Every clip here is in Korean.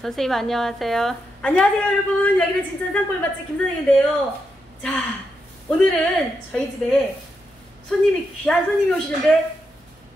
선생님 안녕하세요. 안녕하세요 여러분. 여기는 진천 산골 맛집 김선생인데요. 자 오늘은 저희 집에 손님이 귀한 손님이 오시는데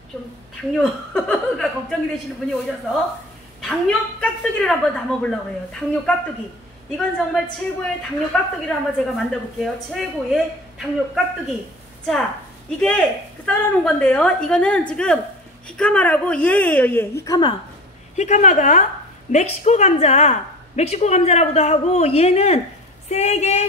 좀 당뇨가 걱정이 되시는 분이 오셔서 당뇨 깍두기를 한번 담아보려고 해요. 당뇨 깍두기. 이건 정말 최고의 당뇨 깍두기를 한번 제가 만들어 볼게요. 최고의 당뇨 깍두기. 자 이게 썰어놓은 건데요. 이거는 지금 히카마라고 얘예요 얘 히카마. 히카마가 멕시코 감자 멕시코 감자라고도 하고 얘는 세계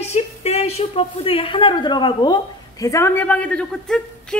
10대 슈퍼푸드의 하나로 들어가고 대장암 예방에도 좋고 특히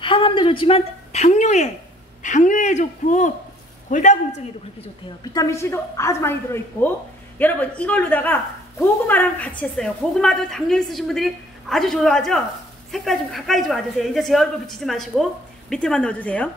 항암도 좋지만 당뇨에 당뇨에 좋고 골다공증에도 그렇게 좋대요. 비타민C도 아주 많이 들어있고 여러분 이걸로다가 고구마랑 같이 했어요. 고구마도 당뇨 있으신 분들이 아주 좋아하죠? 색깔 좀 가까이 좀 와주세요. 이제 제 얼굴 비치지 마시고 밑에만 넣어주세요.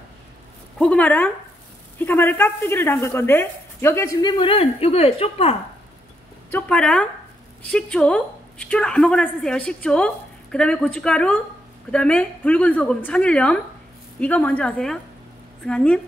고구마랑 히카마를 깍두기를 담글 건데 여기에 준비물은 요거 쪽파. 쪽파랑 식초. 식초는 아무거나 쓰세요. 식초. 그 다음에 고춧가루 그 다음에 붉은 소금 천일염. 이거 먼저 아세요? 승아님?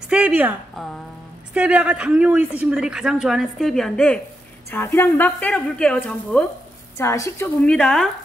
스테비아. 아, 스테비아가 당뇨 있으신 분들이 가장 좋아하는 스테비아인데 자 그냥 막 때려 볼게요 전부. 자 식초 봅니다.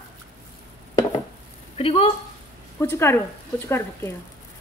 그리고 고춧가루. 고춧가루 볼게요.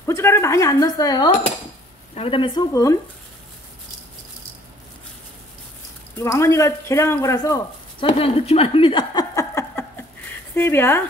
고춧가루 많이 안 넣었어요 자 그 다음에 소금. 이거 왕언니가 계량한 거라서 저는 그냥 넣기만 합니다. 스테비아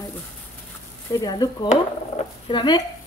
아이고 스테비아 넣고 그 다음에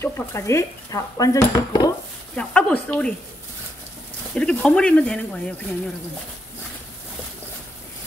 쪽파까지 다 완전히 넣고 그냥 아고 쏘리. 이렇게 버무리면 되는 거예요 그냥 여러분.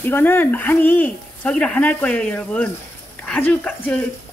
이거는 많이 저기를 안 할 거예요 여러분. 아주 까- 저,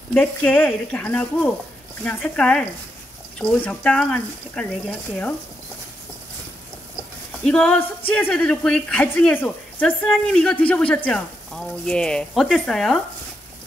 맵게 이렇게 안 하고 그냥 색깔 좋은 적당한 색깔 내게 할게요 이거 숙취 해소에도 좋고 이 갈증 해소 저 승아님 이거 드셔보셨죠? 아우 예. 어땠어요?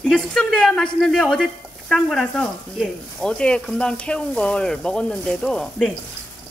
이게 숙성돼야 맛있는데 어제 딴 거라서 예. 음, 어제 금방 캐온 걸 먹었는데도 네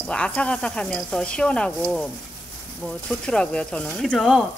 뭐 아삭아삭하면서 시원하고 뭐 좋더라고요 저는. 그죠?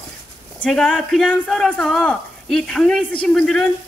제가 그냥 썰어서 이 당뇨 있으신 분들은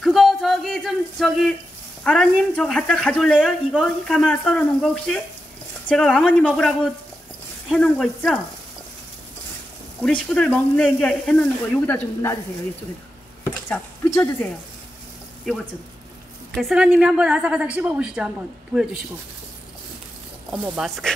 그거 저기 좀 저기 아라님 저거 갖다 가져올래요? 이거 히카마 썰어 놓은 거 혹시? 제가 왕언니 먹으라고 해놓은 거 있죠? 우리 식구들 먹는 게 해놓는 거 여기다 좀 놔주세요 이쪽에다 자 붙여주세요 이것 좀 그러니까 승아님이 한번 아삭아삭 씹어보시죠 한번 보여주시고 어머 마스크.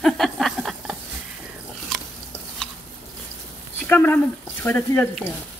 식감을 한번 거기다 들려주세요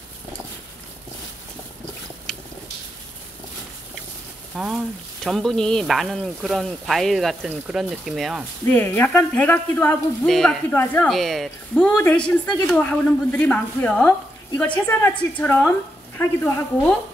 아, 전분이 많은 그런 과일 같은 그런 느낌이에요. 네, 약간 배 같기도 하고 무 네. 같기도 하죠. 예. 무 대신 쓰기도 하는 분들이 많고요. 이거 채사마치처럼 하기도 하고,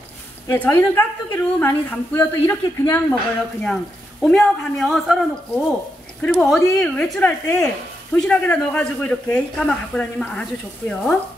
예, 저희는 깍두기로 많이 담고요. 또 이렇게 그냥 먹어요. 그냥 오며 가며 썰어놓고, 그리고 어디 외출할 때 도시락에다 넣어가지고 이렇게 히카마 갖고 다니면 아주 좋고요.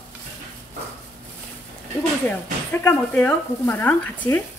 이거 보세요. 색감 어때요? 고구마랑 같이.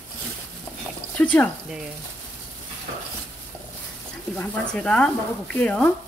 좋죠? 네. 자, 이거 한번 제가 먹어볼게요.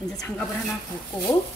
이제 장갑을 하나 벗고,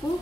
벗고,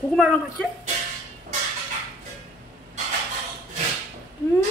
고구마랑 같이? 음.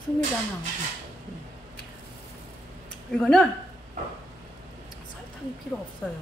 숨이잖아. 이거는 설탕이 필요 없어요.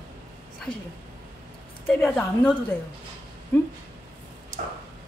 사실은. 스테비아도 안 넣어도 돼요. 응?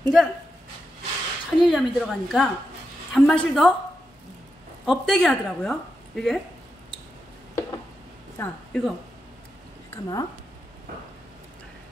근데 천일염이 들어가니까 단맛을 더 업되게 하더라고요. 이게. 자, 이거. 잠깐만.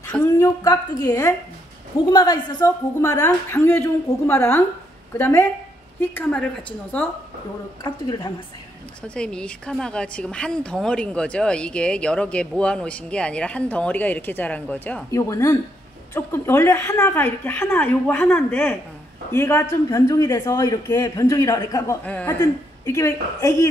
당뇨 깍두기에 고구마가 있어서 고구마랑 당뇨에 좋은 고구마랑 그 다음에 히카마를 같이 넣어서 요런 깍두기를 담았어요. 선생님 이 시카마가 지금 한 덩어리인 거죠? 이게 여러 개 모아 놓으신 게 아니라 한 덩어리가 이렇게 자란 거죠? 요거는 조금 원래 하나가 이렇게 하나 요거 하나인데 얘가 좀 변종이 돼서 이렇게 변종이라 그럴까 뭐 네. 하여튼 이렇게 왜 애기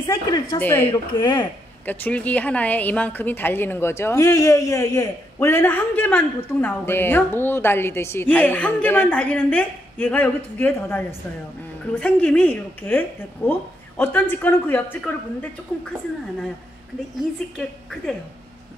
새끼를 쳤어요 네. 이렇게 그러니까 줄기 하나에 이만큼이 달리는 거죠. 예, 예, 예, 예. 원래는 한 개만 보통 네, 나오거든요. 무 달리듯이 예, 달리는데 한 개만 달리는데 얘가 여기 두 개 더 달렸어요. 음. 그리고 생김이 이렇게 됐고 어떤 집 거는 그 옆집 거를 보는데 조금 크지는 않아요. 근데 이 집게 크대요.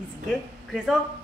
이 집 게. 그래서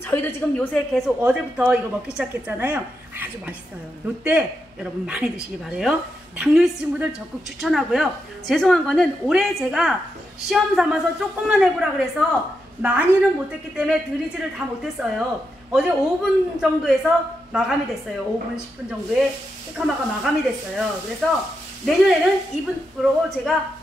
저희도 지금 요새 계속 어제부터 이거 먹기 시작했잖아요. 아주 맛있어요. 요때 여러분 많이 드시기 바래요. 당뇨 있으신 분들 적극 추천하고요. 죄송한 거는 올해 제가 시험 삼아서 조금만 해보라 그래서 많이는 못했기 때문에 드리지를 다 못했어요. 어제 5분 정도에서 마감이 됐어요. 5분, 10분 정도에 히카마가 마감이 됐어요. 그래서 내년에는 이분으로 제가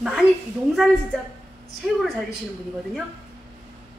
많이 농사는 진짜 최고로 잘 되시는 분이거든요.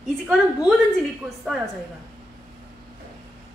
이집 거는 뭐든지 믿고 써요, 저희가.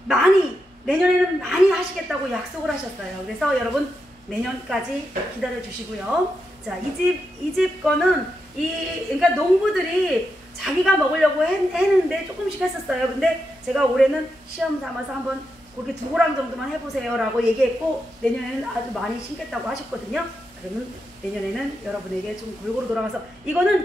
많이, 내년에는 많이 하시겠다고 약속을 하셨어요. 그래서 여러분, 내년까지 기다려 주시고요. 자, 이 집, 이집 거는, 이, 그러니까 농부들이 자기가 먹으려고 했, 했는데 조금씩 했었어요. 근데 제가 올해는 시험 삼아서 한번 그렇게 두 고랑 정도만 해보세요 라고 얘기했고, 내년에는 아주 많이 심겠다고 하셨거든요. 그러면 내년에는 여러분에게 좀 골고루 돌아가서, 이거는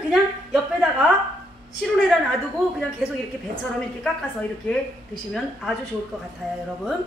그냥 옆에다가 실온에다 놔두고 그냥 계속 이렇게 배처럼 이렇게 깎아서 이렇게 드시면 아주 좋을 것 같아요, 여러분.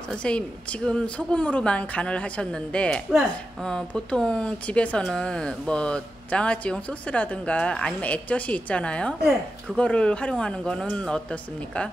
선생님 지금 소금으로만 간을 하셨는데 네. 어, 보통 집에서는 뭐 장아찌용 소스라든가 아니면 액젓이 있잖아요. 네. 그거를 활용하는 거는 어떻습니까?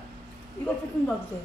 이거 조금 놔주세요.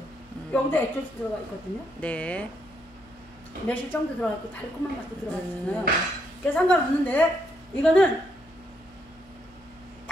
여기다 액젓이 들어가 있거든요. 네. 매실청도 들어가 있고 달콤한 맛도 들어가 있잖아요. 음. 그게 상관없는데 이거는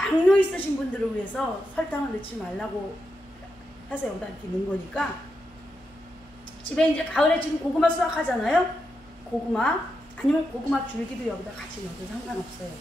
당뇨 있으신 분들을 위해서 설탕을 넣지 말라고 해서 여기다 이렇게 넣은 거니까 집에 이제 가을에 지금 고구마 수확하잖아요. 고구마 아니면 고구마 줄기도 여기다 같이 넣어도 상관없어요.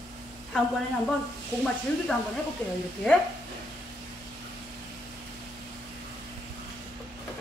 다음번에는 한번 고구마 줄기도 한번 해볼게요. 이렇게.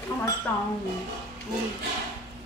아 맛있다. 음.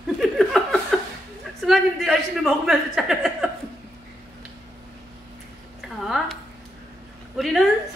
승아님도 열심히 먹으면서 잘해요. 자, 우리는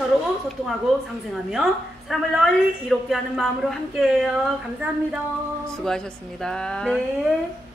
서로 소통하고 상생하며 사람을 널리 이롭게 하는 마음으로 함께해요. 감사합니다. 수고하셨습니다. 네.